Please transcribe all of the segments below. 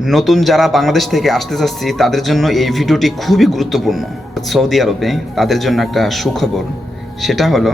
নতুন যারা বাংলাদেশ থেকে আসতে চাচ্ছি, তাদের জন্য এই ভিডিওটি খুবই গুরুত্বপূর্ণ। সৌদি আরবে তাদের জন্য একটা সুখবর, সেটা হলো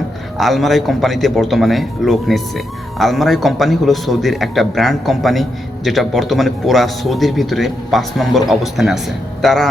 আলমারাই কোম্পানিতে বর্তমানে লোক নিচ্ছে। আলমারাই কোম্পানি হলো সৌদির একটা ব্র্যান্ড কোম্পানি, যেটা বর্তমানে পুরা সৌদির ভিতরে পাঁচ নম্বর অবস্থানে আছে। তারা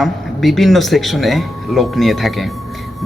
বিভিন্ন সেকশনে লোক নিয়ে থাকে।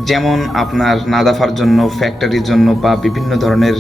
যেমন আপনার নাদাফার জন্য ফ্যাক্টরির জন্য বা বিভিন্ন ধরনের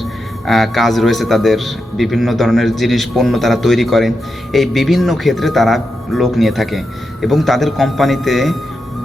কাজ রয়েছে তাদের, বিভিন্ন ধরনের জিনিস, পণ্য তারা তৈরি করে, এই বিভিন্ন ক্ষেত্রে তারা লোক নিয়ে থাকে এবং তাদের কোম্পানিতে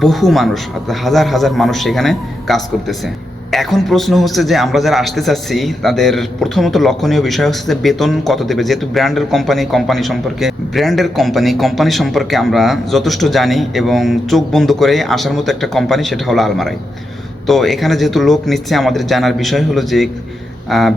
বহু মানুষ, অর্থাৎ হাজার হাজার মানুষ সেখানে কাজ করতেছে। এখন প্রশ্ন হচ্ছে যে আমরা যারা আসতে চাচ্ছি, তাদের প্রথমত লক্ষণীয় বিষয় হচ্ছে যে বেতন কত দেবে? যেহেতু ব্র্যান্ডের কোম্পানি কোম্পানি সম্পর্কে, ব্র্যান্ডের কোম্পানি কোম্পানি সম্পর্কে আমরা যথেষ্ট জানি এবং চোখ বন্ধ করে আসার মতো একটা কোম্পানি সেটা হলো আলমারাই। তো এখানে যেহেতু লোক নিচ্ছে, আমাদের জানার বিষয় হলো যে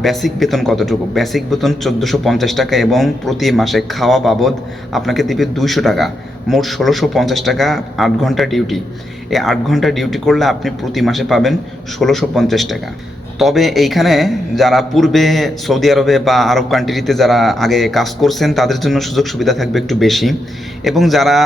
বেসিক বেতন কতটুকু? বেসিক বেতন চোদ্দোশো পঞ্চাশ টাকা এবং প্রতি মাসে খাওয়া বাবদ আপনাকে দেবে দুইশো টাকা। মোট ষোলোশো পঞ্চাশ টাকা আট ঘণ্টা ডিউটি এই আট ঘণ্টা ডিউটি করলে আপনি প্রতি মাসে পাবেন ষোলোশো পঞ্চাশ টাকা। তবে এইখানে যারা পূর্বে সৌদি আরবে বা আরব কান্ট্রিতে যারা আগে কাজ করছেন, তাদের জন্য সুযোগ সুবিধা থাকবে একটু বেশি। এবং যারা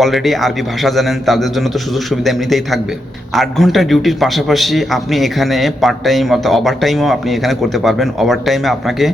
অলরেডি আরবি ভাষা জানেন, তাদের জন্য তো সুযোগ সুবিধা এমনিতেই থাকবে। আট ঘণ্টা ডিউটির পাশাপাশি আপনি এখানে পার্ট টাইম অর্থাৎ ওভার টাইমও আপনি এখানে করতে পারবেন। ওভার টাইমে আপনাকে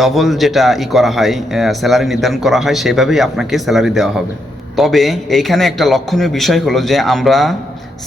ডবল যেটা ই করা হয় স্যালারি নির্ধারণ করা হয় সেভাবেই আপনাকে স্যালারি দেওয়া হবে। তবে এইখানে একটা লক্ষণীয় বিষয় হলো যে, আমরা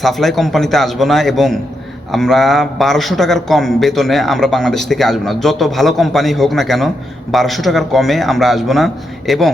সাপ্লাই কোম্পানিতে আসব না এবং আমরা বারোশো টাকার কম বেতনে আমরা বাংলাদেশ থেকে আসব না। যত ভালো কোম্পানি হোক না কেন, বারোশো টাকার কমে আমরা আসব না এবং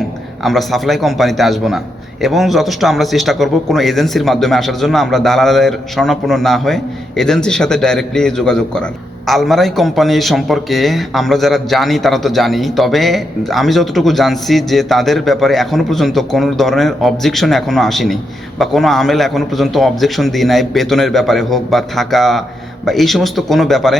আমরা সাপ্লাই কোম্পানিতে আসব না। এবং যথেষ্ট আমরা চেষ্টা করব কোনো এজেন্সির মাধ্যমে আসার জন্য আমরা দালালের স্বর্ণাপন্ন না হয়ে এজেন্সির সাথে ডাইরেক্টলি যোগাযোগ করার। আলমারাই কোম্পানি সম্পর্কে আমরা যারা জানি, তারা তো জানি, তবে আমি যতটুকু জানছি যে তাদের ব্যাপারে এখনও পর্যন্ত কোনো ধরনের অবজেকশন এখনও আসেনি বা কোনো আমেল এখনও পর্যন্ত অবজেকশন দিয়ে নাই, বেতনের ব্যাপারে হোক বা থাকা বা এই সমস্ত কোনো ব্যাপারে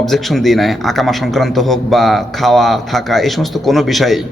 অবজেকশন দিয়ে নাই, আকামা সংক্রান্ত হোক বা খাওয়া, থাকা, এই সমস্ত কোনো বিষয়েই।